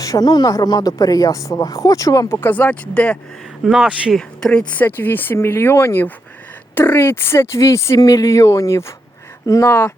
Шановна громада Переяслава, хочу вам показати, де наші 38 мільйонів, 38 мільйонів на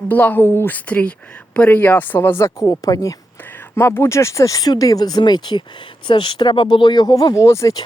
благоустрій Переяслава закопані. Мабуть, же це ж сюди змиті. Це ж треба було його вивозити.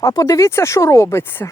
А подивіться, що робиться.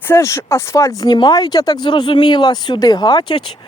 Це ж асфальт знімають, я так зрозуміла, сюди гатять,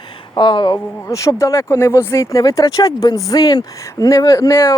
щоб далеко не возити, не витрачать бензин, не, не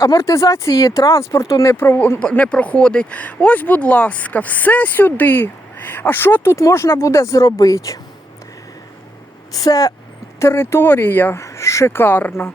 амортизації транспорту не, про, не проходить. Ось, будь ласка, все сюди. А що тут можна буде зробити? Це територія шикарна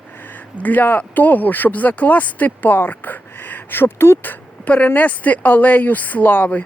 для того, щоб закласти парк, щоб тут перенести алею слави,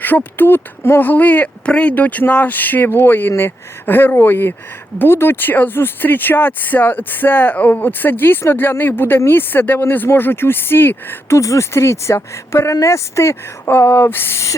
щоб тут могли прийдуть наші воїни, герої, будуть е, зустрічатися. Це, це дійсно для них буде місце, де вони зможуть усі тут зустрітися, перенести е,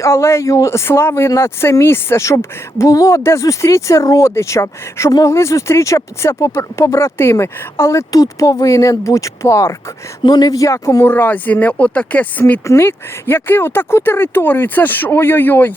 алею слави на це місце, щоб було де зустрітися родичам, щоб могли зустрітися попр- побратими. Але тут повинен бути парк. Ну ні в якому разі не отаке смітник, який отаку територію, це ж ой-ой-ой,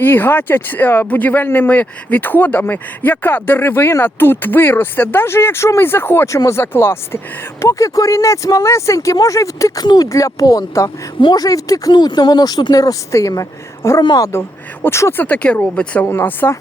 і гатять е, будівельними відходами, яка деревина тут виросте, навіть якщо ми захочемо закласти. Поки корінець малесенький, може й втикнуть для понта, може й втикнуть, але воно ж тут не ростиме. Громаду, от що це таке робиться у нас, а?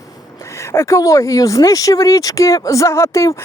Екологію знищив річки, загатив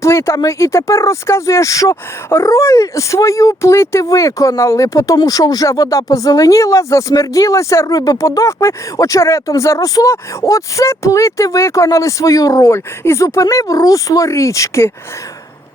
плитами, і тепер розказує, що роль свою плити виконали, тому що вже вода позеленіла, засмерділася, риби подохли, очеретом заросло. Оце плити виконали свою роль і зупинив русло річки.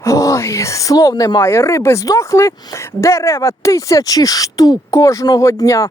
Ой, слов немає. Риби здохли, дерева тисячі штук кожного дня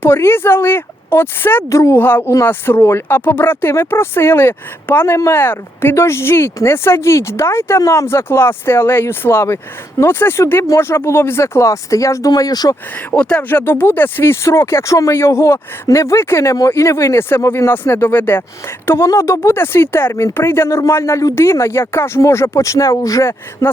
порізали. Оце друга у нас роль. А побратими просили, пане мер, підождіть, не садіть, дайте нам закласти алею слави. Ну це сюди б можна було б закласти. Я ж думаю, що оте вже добуде свій срок, якщо ми його не викинемо і не винесемо, він нас не доведе, то воно добуде свій термін. Прийде нормальна людина, яка ж може почне вже на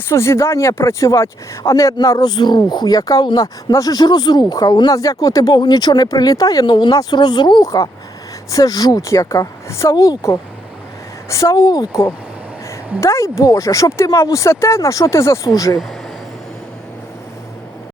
созідання працювати, а не на розруху. Яка у нас, у нас ж розруха. У нас, дякувати Богу, нічого не прилітає, але у нас розруха. Це жуть яка. Саулко, Саулко, дай Боже, щоб ти мав усе те, на що ти заслужив.